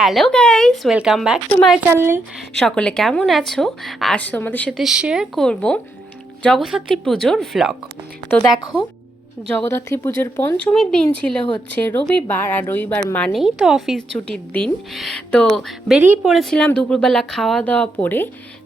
Hello guys welcome back to my channel সকলে কেমন আছো? আজ তোমাদের সাথে শেয়ার করব জগদ্ধাত্রী পুজোর ভ্লগ তো দেখো জগদ্ধাত্রী পুজোর পঞ্চমীর দিন ছিল হচ্ছে রবিবার, আর রবিবার মানেই তো অফিস ছুটির দিন। তো বেরিয়ে পড়েছিলাম দুপুরবেলা খাওয়া দাওয়া পরে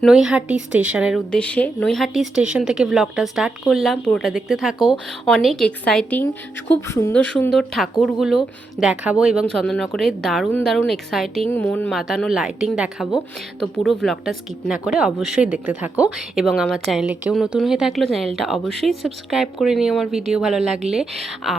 নৈহাটি স্টেশনের উদ্দেশ্যে। নৈহাটি স্টেশন থেকে ব্লগটা স্টার্ট করলাম। পুরোটা দেখতে থাকো। অনেক এক্সাইটিং খুব সুন্দর সুন্দর ঠাকুরগুলো দেখাবো এবং চন্দননগরের দারুণ দারুণ এক্সাইটিং মন মাতানো লাইটিং দেখাবো। তো পুরো ব্লগটা স্কিপ না করে অবশ্যই দেখতে থাকো। এবং আমার চ্যানেলে কেউ নতুন হয়ে থাকল চ্যানেলটা অবশ্যই সাবস্ক্রাইব করে নিও। আমার ভিডিও ভালো লাগলে।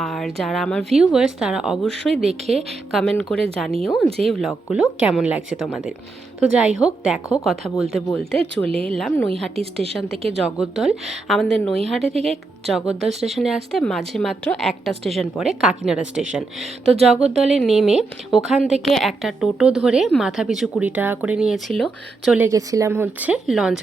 আর যারা আমার ভিউয়ার্স তারা অবশ্যই দেখে কমেন্ট করে জানিও যে ব্লগগুলো কেমন লাগছে তোমাদের। তো যাই হোক, দেখো কথা বলতে বলতে চলে এলাম নৈহাটি স্টেশন থেকে জগদ্দল। আমাদের নৈহাটি থেকে জগদ্দল স্টেশনে আসতে মাঝে মাত্র একটা স্টেশন পড়ে কাকিনাড়া স্টেশন। তো জগদ্দলে নেমে ওখান থেকে একটা টোটো ধরে মাথা পিছু কুড়ি টাকা করে নিয়েছিল। চলে গেছিলাম হচ্ছে লঞ্চ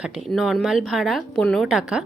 ঘাটে নর্মাল ভাড়া পনেরো টাকা।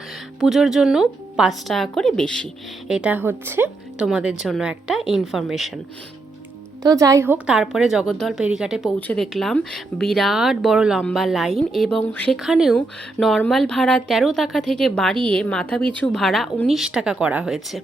পুজোর জন্য পাঁচ টাকা করে বেশি। এটা হচ্ছে তোমাদের জন্য একটা ইনফরমেশন তো যাই হোক, তারপরে জগদ্দল পেরিঘাটে পৌঁছে দেখলাম বিরাট বড় লম্বা লাইন এবং সেখানেও নর্মাল ভাড়া তেরো টাকা থেকে বাড়িয়ে মাথাপিছু ভাড়া উনিশ টাকা করা হয়েছে।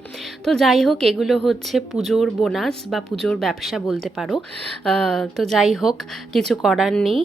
তো যাই হোক, এগুলো হচ্ছে পুজোর বোনাস বা পুজোর ব্যবসা বলতে পারো। তো যাই হোক, কিছু করার নেই।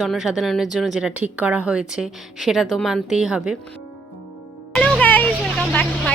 জনসাধারণের জন্য যেটা ঠিক করা হয়েছে, সেটা তো মানতেই হবে।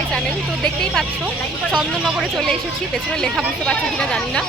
ওয়েলকাম জানেন তো দেখতেই পাচ্ছ, চন্দননগরে চলে এসেছি। পেছনে লেখা বুঝতে পারছি কিনা জানি না।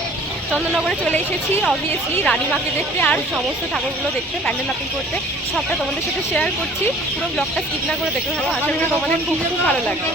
চন্দননগরে চলে এসেছি অবভিয়াসলি রানীমাকে দেখতে আর সমস্ত ঠাকুরগুলো দেখতে, প্যান্ডেল ম্যাপিং করতে। সবটা তোমাদের সাথে শেয়ার করছি। পুরো ব্লগটা স্কিপ না করে দেখতে থাকো। আশা করি তোমাদের খুব খুব ভালো লাগবে।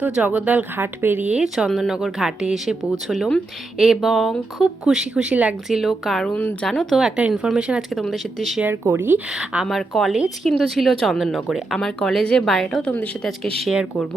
তো জগদ্দল ঘাট পেরিয়ে চন্দননগর ঘাটে এসে পৌঁছলাম এবং খুব খুশি খুশি লাগছিল কারণ জানো তো একটা ইনফরমেশন আজকে তোমাদের সাথে শেয়ার করি। আমার কলেজ কিন্তু ছিল চন্দননগরে। আমার কলেজের বাইরেটাও তোমাদের সাথে আজকে শেয়ার করব।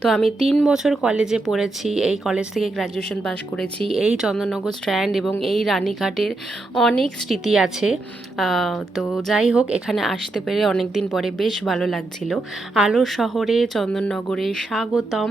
তো আমি তিন বছর কলেজে পড়েছি, এই কলেজ থেকে গ্র্যাজুয়েশন পাস করেছি। এই চন্দননগর স্ট্যান্ড এবং এই রানীঘাটের অনেক স্মৃতি আছে। তো যাই হোক, এখানে আসতে পেরে অনেক দিন পরে বেশ ভালো লাগছিল। আলো শহরে চন্দননগরে স্বাগতম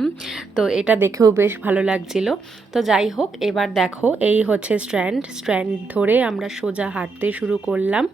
তো এটা দেখেও বেশ ভালো লাগছিল। তো যাই হোক, এবার দেখো, এই হচ্ছে স্ট্র্যান্ড। স্ট্র্যান্ড ধরে আমরা সোজা হাঁটতে শুরু করলাম।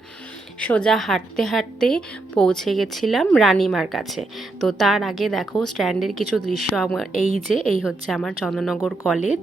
সোজা হাঁটতে হাঁটতে পৌঁছে গেছিলাম রানিমার কাছে। তো তার আগে দেখো স্ট্যান্ডের কিছু দৃশ্য আমার, এই যে, এই হচ্ছে আমার Chandannagar college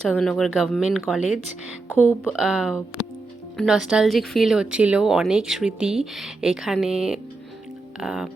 Chandannagar government college. খুব নস্টালজিক ফিল হচ্ছিল অনেক স্মৃতি। এখানে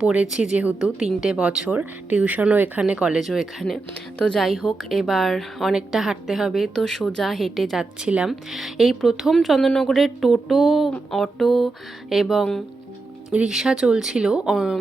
পড়েছি যেহেতু তিনটে বছর, টিউশনও এখানে, কলেজও এখানে। তো যাই হোক, এবার অনেকটা হাঁটতে হবে, তো সোজা হেঁটে যাচ্ছিলাম। এই প্রথম চন্দননগরের টোটো, অটো এবং রিক্সা চলছিল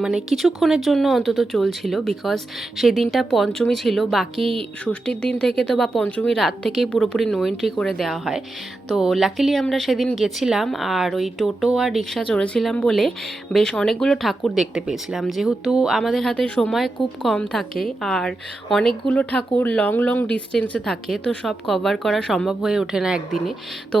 মানে কিছুক্ষণের জন্য অন্তত চলছিল বিকজ সেই দিনটা পঞ্চমী ছিল। বাকি ষষ্ঠীর দিন থেকে তো বা পঞ্চমী রাত থেকেই পুরোপুরি নো এন্ট্রি করে দেওয়া হয়। তো লাকিলি আমরা সেদিন গেছিলাম আর ওই টোটো আর রিক্সা চড়েছিলাম বলে বেশ অনেকগুলো ঠাকুর দেখতে পেয়েছিলাম। যেহেতু আমাদের হাতে সময় খুব কম থাকে আর অনেকগুলো ঠাকুর লং লং ডিস্টেন্সে থাকে, তো সব কভার করা সম্ভব হয়ে ওঠে না একদিনে। তো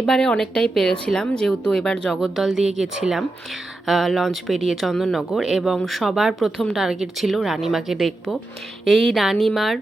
এবারে অনেকটাই পেরেছিলাম, যেহেতু এবার জগদ্দল দিয়ে গেছিলাম। লঞ্চ পেরিয়ে চন্দননগর এবং সবার প্রথম টার্গেট ছিল রানিমাকে দেখব। এই রানীমার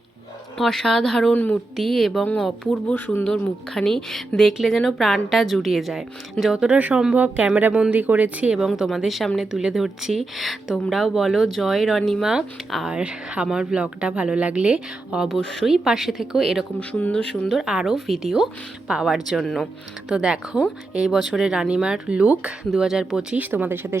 অসাধারণ মূর্তি এবং অপূর্ব সুন্দর মুখখানি দেখলে যেন প্রাণটা জুড়িয়ে যায়। যতটা সম্ভব ক্যামেরাবন্দি করেছি এবং তোমাদের সামনে তুলে ধরছি। তোমরাও বলো, জয় রনিমা। আর আমার ব্লগটা ভালো লাগলে অবশ্যই পাশে থেকেও এরকম সুন্দর সুন্দর আরও ভিডিও পাওয়ার জন্য। তো দেখো, এই বছরের রানিমার লুক দু হাজার পঁচিশ তোমাদের সাথে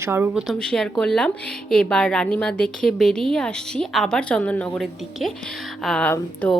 সর্বপ্রথম শেয়ার করলাম। এবার রানিমা দেখে বেরিয়ে আসছি আবার চন্দননগরের দিকে। তো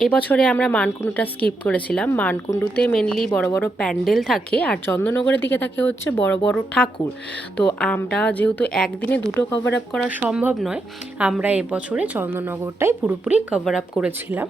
এবছরে আমরা মানকুণ্ডুটা স্কিপ করেছিলাম। মানকুণ্ডুতে মেনলি বড় বড় প্যান্ডেল থাকে আর চন্দননগরের দিকে থাকে হচ্ছে বড় বড় ঠাকুর। তো আমরা যেহেতু একদিনে দুটো কভার আপ করা সম্ভব নয়, আমরা এবছরে চন্দননগরটাই পুরোপুরি কভার আপ করেছিলাম,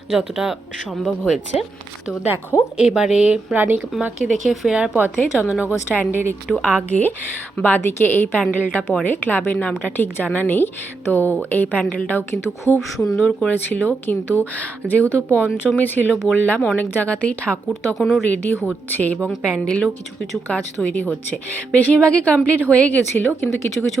যতটা সম্ভব হয়েছে। তো দেখো, এবারে রানীমাকে দেখে ফেরার পথে চন্দননগর স্ট্যান্ডের একটু আগে বাদিকে এই প্যান্ডেলটা পড়ে। ক্লাবের নামটা ঠিক জানা নেই। তো এই প্যান্ডেলটাও কিন্তু খুব সুন্দর করেছিল। কিন্তু যেহেতু পঞ্চমী ছিল বললাম, অনেক জায়গাতেই ঠাকুর তখনও রেডি হচ্ছে এবং প্যান্ডেলেও কিছু কিছু কাজ তৈরি হচ্ছে। বেশিরভাগই কমপ্লিট হয়ে গেছিল, কিন্তু কিছু কিছু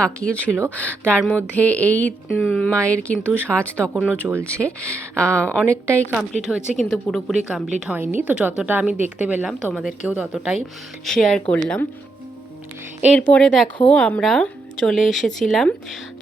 বাকিও ছিল। তার মধ্যে এই মায়ের কিন্তু সাজ তখনও চলছে। অনেকটাই কমপ্লিট হয়েছে, কিন্তু পুরোপুরি কমপ্লিট হয়নি। তো যতটা আমি দেখতে পেলাম, তোমাদেরকেও ততটাই শেয়ার করলাম। এরপরে দেখো আমরা চলে এসেছিলাম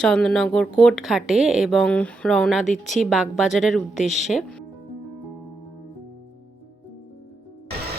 চন্দননগর কোর্ট ঘাটে এবং রওনা দিচ্ছি বাগবাজারের উদ্দেশ্যে।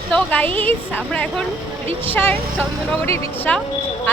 তো গাইস আমরা এখন রিক্সায় চন্দ্রনগরী রিক্সা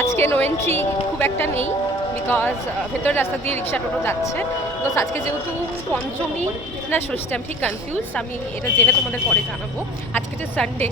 আজকে নো এন্ট্রি খুব একটা নেই বিকজ ভেতর রাস্তা দিয়ে রিক্সা টোটো যাচ্ছে। বিকজ আজকে যেহেতু পঞ্চমী, না ষষ্ঠী আমি ঠিক কনফিউজ আমি এটা জেনে তোমাদের পরে জানাব। আজকে যে সানডে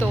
তো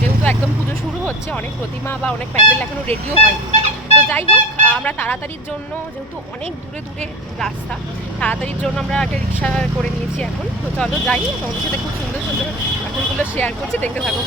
যেহেতু একদম পুজো শুরু হচ্ছে, অনেক প্রতিমা বা অনেক প্যান্ডেল এখনও রেডিও হয়নি। তো যাই হোক, আমরা তাড়াতাড়ির জন্য, যেহেতু অনেক দূরে দূরে রাস্তা, তাড়াতাড়ির জন্য আমরা একটা রিক্সা করে নিয়েছি এখন। তো চলো যাই, তোমাদের সাথে খুব সুন্দর সুন্দর এখনগুলো শেয়ার করছি, দেখতে থাকো।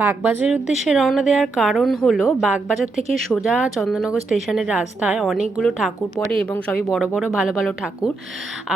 বাগবাজারের উদ্দেশ্যে রওনা দেওয়ার কারণ হলো, বাগবাজার থেকে সোজা চন্দননগর স্টেশনের রাস্তায় অনেকগুলো ঠাকুর পড়ে এবং সবই বড় বড়, ভালো ভালো ঠাকুর।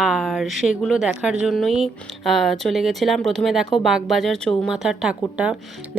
আর সেগুলো দেখার জন্যই চলে গেছিলাম। প্রথমে দেখো বাগবাজার চৌমাথার ঠাকুরটা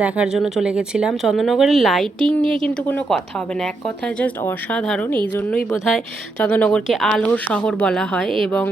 দেখার জন্য চলে গেছিলাম। চন্দননগরের লাইটিং নিয়ে কিন্তু কোনো কথা হবে না। এক কথায় জাস্ট অসাধারণ। এই জন্যই বোধহয় চন্দননগরকে আলোর শহর বলা হয় এবং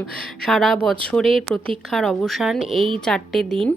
সারা বছরের প্রতীক্ষার অবসান এই চারটে দিন।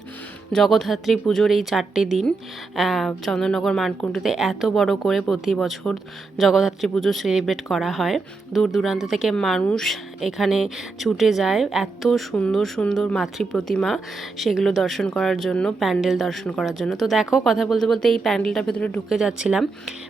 জগদ্ধাত্রী পুজোর এই চারটে দিন চন্দননগর মানকুণ্ডুতে এত বড় করে প্রতি বছর জগদ্ধাত্রী পুজো সেলিব্রেট করা হয়। দূর দূরান্ত থেকে মানুষ এখানে ছুটে যায়। এত সুন্দর সুন্দর মাতৃ প্রতিমা সেগুলো দর্শন করার জন্য, প্যান্ডেল দর্শন করার জন্য। তো দেখো, কথা বলতে বলতে এই প্যান্ডেলটার ভেতরে ঢুকে যাচ্ছিলাম।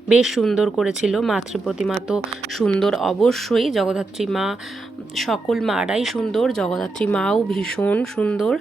বেশ সুন্দর করেছিল মাতৃ প্রতিমা তো সুন্দর অবশ্যই। জগদ্ধাত্রী মা, সকল মারাই সুন্দর। জগদ্ধাত্রী মাও ভীষণ সুন্দর।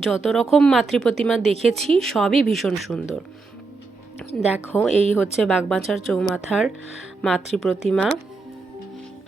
যত রকম মাতৃ প্রতিমা দেখেছি, সবই ভীষণ সুন্দর। দেখো, এই হচ্ছে বাগবাছার চৌমাথার মাতৃ প্রতিমা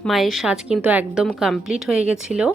মায়ের সাজ কিন্তু একদম কমপ্লিট হয়ে গেছিল।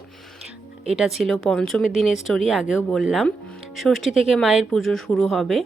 এটা ছিল পঞ্চমীর দিনের স্টোরি আগেও বললাম। ষষ্ঠী থেকে মায়ের পুজো শুরু হবে।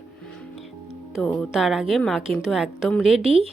তো তার আগে মা কিন্তু একদম রেডি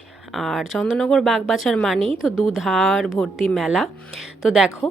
আর চন্দননগর বাগবাছার মানেই তো দুধার ভর্তি মেলা। তো দেখো,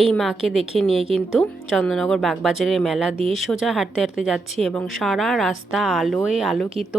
এই মাকে দেখে নিয়ে কিন্তু চন্দননগর বাগবাজারের মেলা দিয়ে সোজা হাঁটতে হাঁটতে যাচ্ছি এবং সারা রাস্তা আলোয় আলোকিত,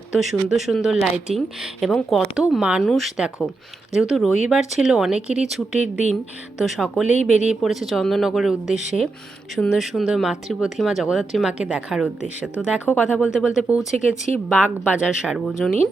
এত সুন্দর সুন্দর লাইটিং এবং কত মানুষ দেখো। যেহেতু রবিবার ছিল, অনেকেরই ছুটির দিন, তো সকলেই বেরিয়ে পড়েছে চন্দননগরের উদ্দেশ্যে সুন্দর সুন্দর মাতৃ প্রতিমা, জগদ্ধাত্রী মাকে দেখার উদ্দেশ্যে। তো দেখো, কথা বলতে বলতে পৌঁছে গেছি বাগবাজার সার্বজনীন।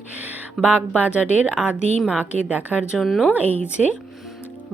বাগবাজারের আদি মাকে দেখার জন্য এই যে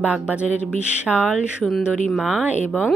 বাগবাজারের বিশাল সুন্দরী মা এবং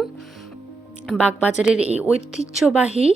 বাগবাজারের এই ঐতিহ্যবাহী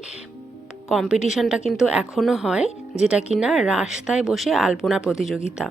কম্পিটিশনটা কিন্তু এখনও হয়, যেটা কিনা রাস্তায় বসে আলপনা প্রতিযোগিতা।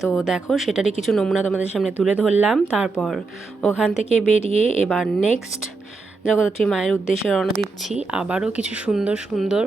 তো দেখো, সেটারই কিছু নমুনা তোমাদের সামনে তুলে ধরলাম। তারপর ওখান থেকে বেরিয়ে এবার নেক্সট জগদ্ধাত্রী মায়ের উদ্দেশ্যে রওনা দিচ্ছি। আবারও কিছু সুন্দর সুন্দর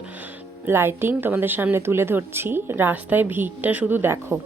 লাইটিং তোমাদের সামনে তুলে ধরছি। রাস্তায় ভিড়টা শুধু দেখো।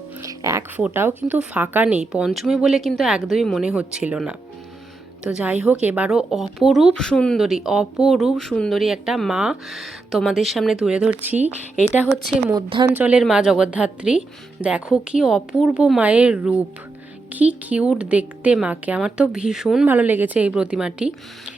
এক ফোঁটাও কিন্তু ফাঁকা নেই। পঞ্চমী বলে কিন্তু একদমই মনে হচ্ছিল না। তো যাই হোক, এবারও অপরূপ সুন্দরী অপরূপ সুন্দরী একটা মা তোমাদের সামনে তুলে ধরছি। এটা হচ্ছে মধ্যাঞ্চলের মা জগদ্ধাত্রী। দেখো কি অপূর্ব মায়ের রূপ। কি কিউট দেখতে মাকে। আমার তো ভীষণ ভালো লেগেছে এই প্রতিমাটি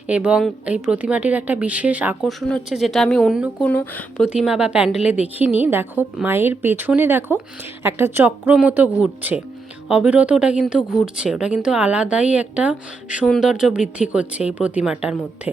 এবং এই প্রতিমাটির একটা বিশেষ আকর্ষণ হচ্ছে যেটা আমি অন্য কোনো প্রতিমা বা প্যান্ডেলে দেখিনি। দেখো, মায়ের পেছনে দেখো, একটা চক্র মতো ঘুরছে। অবিরত ওটা কিন্তু ঘুরছে, ওটা কিন্তু আলাদাই একটা সৌন্দর্য বৃদ্ধি করছে এই প্রতিমাটার মধ্যে।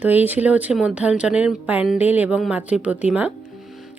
তো এই ছিল হচ্ছে মধ্যাঞ্চলের প্যান্ডেল এবং মাতৃ প্রতিমা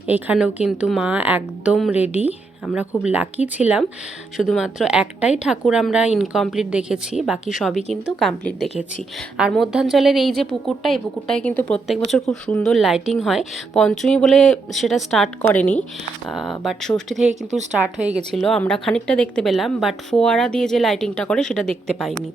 এখানেও কিন্তু মা একদম রেডি আমরা খুব লাকি ছিলাম। শুধুমাত্র একটাই ঠাকুর আমরা ইনকমপ্লিট দেখেছি, বাকি সবই কিন্তু কমপ্লিট দেখেছি। আর মধ্যাঞ্চলের এই যে পুকুরটা, এই পুকুরটায় কিন্তু প্রত্যেক বছর খুব সুন্দর লাইটিং হয়। পঞ্চমী বলে সেটা স্টার্ট করেনি বাট ষষ্ঠী থেকে কিন্তু স্টার্ট হয়ে গেছিল। আমরা খানিকটা দেখতে পেলাম বাট ফোয়ারা দিয়ে যে লাইটিংটা করে সেটা দেখতে পাইনি।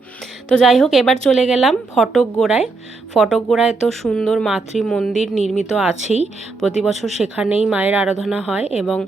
তো যাই হোক, এবার চলে গেলাম ফটক গোড়ায় ফটক গোড়ায় তো সুন্দর মাতৃ মন্দির নির্মিত আছেই। প্রতি বছর সেখানেই মায়ের আরাধনা হয় এবং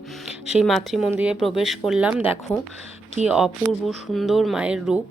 সেই মাতৃ মন্দিরে প্রবেশ করলাম, দেখো কি অপূর্ব সুন্দর মায়ের রূপ।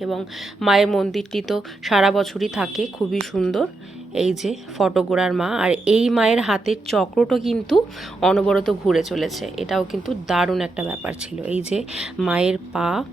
এবং মায়ের মন্দিরটি তো সারা বছরই থাকে, খুবই সুন্দর। এই যে ফটোগোড়ার মা, আর এই মায়ের হাতের চক্রটা কিন্তু অনবরত ঘুরে চলেছে। এটাও কিন্তু দারুণ একটা ব্যাপার ছিল। এই যে মায়ের পা,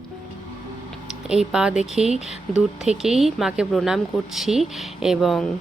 এই পা দেখেই দূর থেকেই মাকে প্রণাম করছি এবং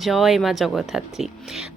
জয় মা জগদ্ধাত্রী।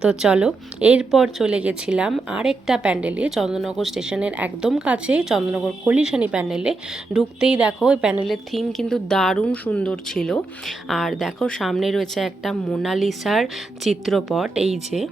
তো চলো, এরপর চলে গেছিলাম আরেকটা প্যান্ডেলে চন্দ্রনগর স্টেশনের একদম কাছে চন্দ্রনগর খলিশানি প্যান্ডেলে। ঢুকতেই দেখো, ওই প্যান্ডেলের থিম কিন্তু দারুণ সুন্দর ছিল। আর দেখো, সামনে রয়েছে একটা মোনালিসার চিত্রপট, এই যে।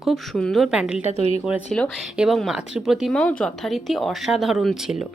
খুব সুন্দর প্যান্ডেলটা তৈরি করেছিল এবং মাতৃ প্রতিমাও যথারীতি অসাধারণ ছিল।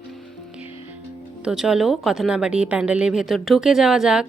তো চলো, কথা না বাড়িয়ে প্যান্ডেলের ভেতর ঢুকে যাওয়া যাক।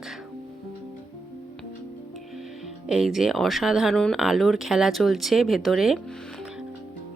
এই যে অসাধারণ আলোর খেলা চলছে ভেতরে।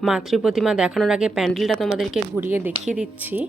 মাতৃ প্রতিমা দেখানোর আগে প্যান্ডেলটা তোমাদেরকে ঘুরিয়ে দেখিয়ে দিচ্ছি।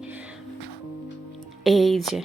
এই যে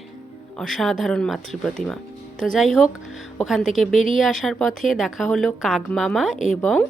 অসাধারণ মাতৃ প্রতিমা। তো যাই হোক, ওখান থেকে বেরিয়ে আসার পথে দেখা হলো কাকমামা এবং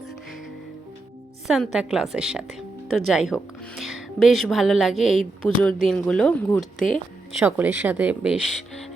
সান্তা ক্লসের সাথে। তো যাই হোক, বেশ ভালো লাগে এই পুজোর দিনগুলো ঘুরতে। সকলের সাথে বেশ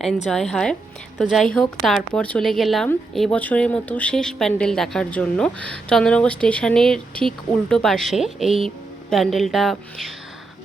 এনজয় হয়। তো যাই হোক, তারপর চলে গেলাম এই বছরের মতো শেষ প্যান্ডেল দেখার জন্য। চন্দ্রনগর স্টেশনের ঠিক উল্টো পাশে এই প্যান্ডেলটা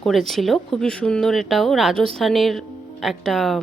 করেছিল। খুবই সুন্দর এটাও। রাজস্থানের একটা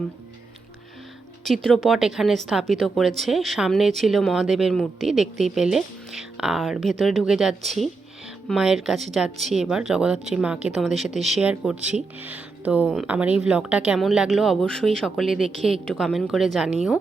চিত্রপট এখানে স্থাপিত করেছে। সামনে ছিল মহাদেবের মূর্তি, দেখতেই পেলে। আর ভেতরে ঢুকে যাচ্ছি। মায়ের কাছে যাচ্ছি এবার। জগদ্ধাত্রী মাকে তোমাদের সাথে শেয়ার করছি। তো আমার এই ভ্লগটা কেমন লাগল অবশ্যই সকলে দেখে একটু কমেন্ট করে জানিও।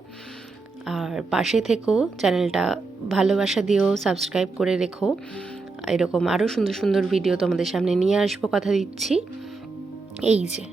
আর পাশে থেকেও চ্যানেলটা ভালোবাসা দিও সাবস্ক্রাইব করে রেখো। এরকম আরও সুন্দর সুন্দর ভিডিও তোমাদের সামনে নিয়ে আসব কথা দিচ্ছি। এই যে,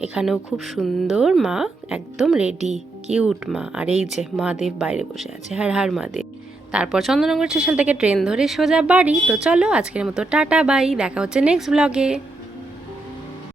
এখানেও খুব সুন্দর মা, একদম রেডি কিউট মা। আর এই যে, মহাদেব বাইরে বসে আছে, হার হার মহাদেব। তারপর চন্দ্রনগর স্টেশন থেকে ট্রেন ধরে সোজা বাড়ি। তো চলো আজকের মতো টাটা বাই দেখা হচ্ছে নেক্সট ব্লগে